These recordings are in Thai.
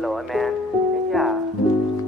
โหลไอ้แมนไอ้เหี้ย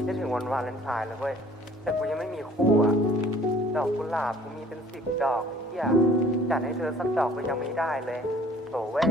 จะถึงวันวาเลนไทน์แล้วเว้ย แต่กูยังไม่มีคู่อะ ดอกกุหลาบกูมีเป็นสิบดอกไอ้เหี้ยจัดให้เธอสักดอกก็ยังไม่ได้เลยโถเว้ย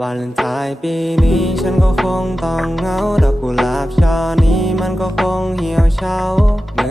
วาเลนไทน์ปีนี้ฉันก็คงต้องเหงาดอกกุหลาบช่อนี้มันก็คงเหี่ยวเฉา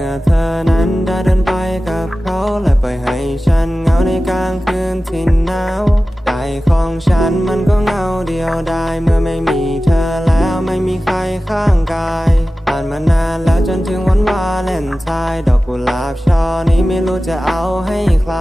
อเธอนั้นได้เดินไปกับเขาและปล่อยให้ฉันเหงาในกลางคืนที่หนาวใจของฉันมันก็เหงาเดียวดายเมื่อไม่มีเธอแล้วไม่มีใครข้างกายผ่านมานานแล้วจนถึงวันวาเลนไทน์ดอกกุหลาบช่อนี้ไม่รู้จะเอาให้ใคร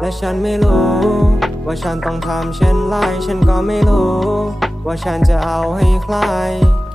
และฉันไม่รู้ ว่าฉันต้องทำเช่นไรฉันก็ไม่รู้ ว่าฉันจะเอาให้ใคร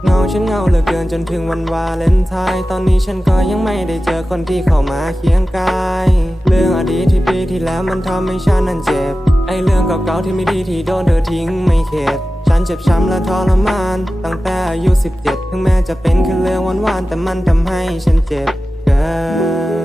เงาฉันเงาเหลือเกินจนถึงวันวาเลนไทน์ตอนนี้ฉันก็ยังไม่ได้เจอคนที่เข้ามาเคียงกาย เรื่องอดีตที่ปีที่แล้วมันทำให้ฉันนั้นเจ็บ ไอเรื่องเก่าๆที่ไม่ดีที่โดนเธอทิ้งไม่เข็ดฉันเจ็บช้ำและทรมาน ตั้งแต่อายุ 17 ถึงแม้จะเป็นแค่เรื่องหวานๆแต่มันทำให้ฉันเจ็บเกิ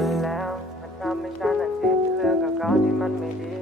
นแล้วมันทำให้ฉันนั้นเจ็บเรื่องเก่าๆที่มันไม่ดี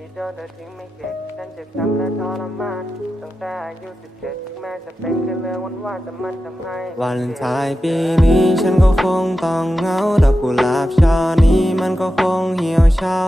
ที่โดนเธอทิ้งไม่เข็ดฉันเจ็บช้ำและทรมานตั้งแต่อายุ17ถึงแม้จะเป็นแค่เรื่องหวานๆแต่มันทำให้วาเลนไทน์ปีนี้ฉันก็คงต้องเหงาดอกกุหลาบช่อนี้มันก็คงเหี่ยวเฉา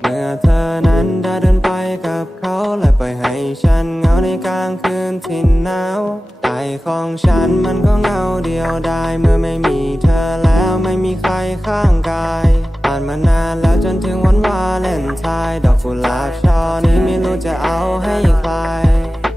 เมื่อเธอนั้นได้เดินไปกับเขาและปล่อยให้ฉันเหงาในกลางคืนที่หนาวใจของฉันมันก็เหงาเดียวดายเมื่อไม่มีเธอแล้วไม่มีใครข้างกายผ่านมานานแล้วจนถึงวันวาเลนไทน์ดอก กุลาบช่อนี้ไม่รู้จะเอาให้ใคร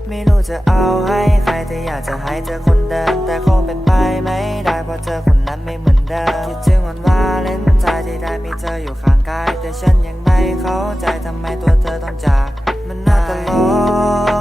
ไม่รู้จะเอาให้ใครแต่อยากจะให้เจอคนเดิมแต่คงเป็นไปไม่ได้เพราะเธอคนนั้นไม่เหมือนเดิมคิดถึงวันวาเลนไทน์ที่ได้มีเธออยู่ข้างกาย แต่ฉันยังไม่เข้าใจทำไมตัวเธอต้องจาก มันน่าตล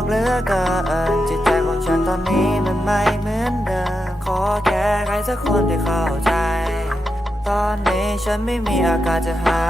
กเหลือเกินจิตใจของฉันตอนนี้มันไม่เหมือนเดิมขอแค่ใครสักคนที่เข้าใจ ตอนนี้ฉันไม่มีอาการจะหา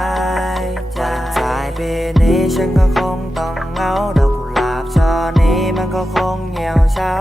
ยใจสายปีนี้ฉันก็คงต้องเหงาดอกกุหลาบช่อนี้มันก็คงเหี่ยวเฉา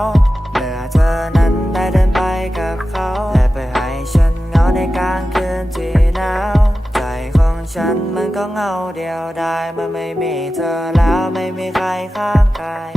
เมื่อเธอนั้นได้เดินไปกับเขา และไปให้ฉันเหงาในกลางคืนที่หนาวใจของฉันมันก็เหงาเดียวดายเมื่อไม่มีเธอแล้วไม่มีใครข้างกาย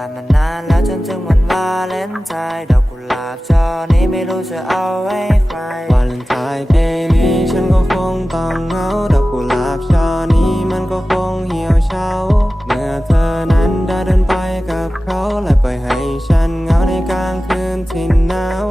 านมานานแล้วจนถึงวันวาเลนไทน์ดอกกุหลาบช่อนี้ไม่รู้จะเอาไว้ใครวาเลนไทน์ปีนี้ฉันก็คงต้องเหงาดอกกุหลาบช่อนี้มันก็คงเหี่ยวเฉาเมื่อเธอนั้นได้เดินไปกับเขาและปล่อยให้ฉันเหงาในกลางคืนที่หนาว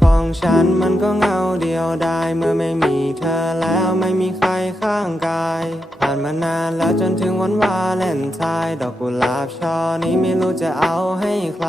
ของฉันมันก็เงาเดียวดายเมื่อไม่มีเธอแล้วไม่มีใครข้างกายผ่านมานานแล้วจนถึงวันวาเลนไทน์ดอกกุหลาบช่อนี้ไม่รู้จะเอาให้ใคร